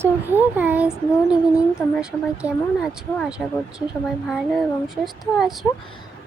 So hey guys good evening তোমরা সবাই কেমন আছো? আশা করছি সবাই ভালো এবং সুস্থ আছো।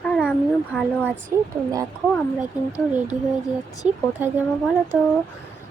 আর আমিও ভালো আছি। তো দেখো, আমরা কিন্তু রেডি হয়ে যাচ্ছি। কোথায় যাব বলো তো?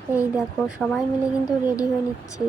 এই দেখো, সবাই মিলে কিন্তু রেডি হয়ে নিচ্ছি।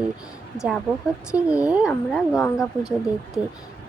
যাব হচ্ছে গিয়ে আমরা গঙ্গা পুজো দেখতে।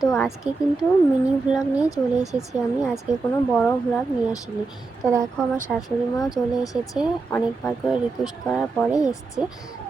তো আজকে কিন্তু মিনি ভ্লগ নিয়ে চলে এসেছি আমি। আজকে কোনো বড় ভ্লগ নিয়ে আসিনি। তো দেখো আমার শাশুড়ি মাও চলে এসেছে। অনেকবার করে রিকোয়েস্ট করার পরেই এসছে।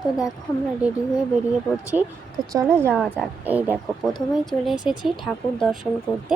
তো দেখো আমরা রেডি হয়ে বেরিয়ে পড়ছি। তো চলো যাওয়া যাক। এই দেখো, প্রথমেই চলে এসেছি ঠাকুর দর্শন করতে।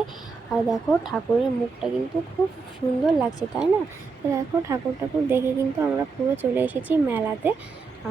আর দেখো ঠাকুরের মুখটা কিন্তু খুব সুন্দর লাগছে, তাই না? তো দেখো ঠাকুর ঠাকুর দেখে কিন্তু আমরা পুরো চলে এসেছি মেলাতে।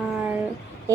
আর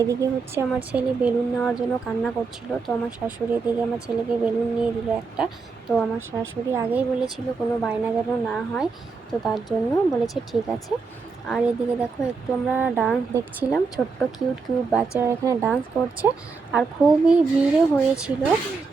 এদিকে হচ্ছে আমার ছেলে বেলুন নেওয়ার জন্য কান্না করছিল। তো আমার শাশুড়ি এদিকে আমার ছেলেকে বেলুন নিয়ে দিল একটা। তো আমার শাশুড়ি আগেই বলেছিল কোনো বায়না যেন না হয়। তো তার জন্য বলেছে, ঠিক আছে। আর এদিকে দেখো, একটু আমরা ডান্স দেখছিলাম। ছোট্ট কিউট কিউট বাচ্চারা এখানে ডান্স করছে। আর খুবই ভিড়ও হয়েছিল।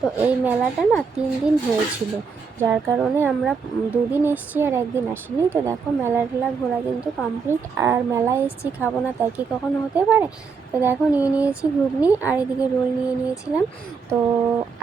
তো এই মেলাটা না তিন দিন হয়েছিল। যার কারণে আমরা দুদিন এসছি আর একদিন আসিনি। তো দেখো মেলা ঘোরা কিন্তু কমপ্লিট আর মেলায় এসছি, খাব না, তাই কি কখনো হতে পারে? তো দেখো, নিয়ে নিয়েছি ঘুগনি আর এদিকে রোল নিয়ে নিয়েছিলাম। তো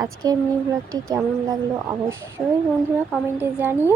আজকের মিনি ব্লগটি কেমন লাগল অবশ্যই বন্ধুরা কমেন্টে জানিও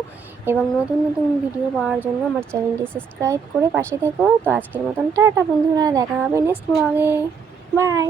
এবং নতুন নতুন ভিডিও পাওয়ার জন্য আমার চ্যানেলটি সাবস্ক্রাইব করে পাশে থেকো। তো আজকের মতন টাটা বন্ধুরা, দেখা হবে নেক্সট ব্লগে বাই